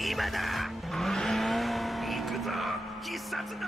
今だ。行くぞ必殺の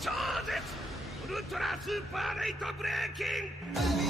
超絶。ウルトラスーパーレイトブレーキン。グ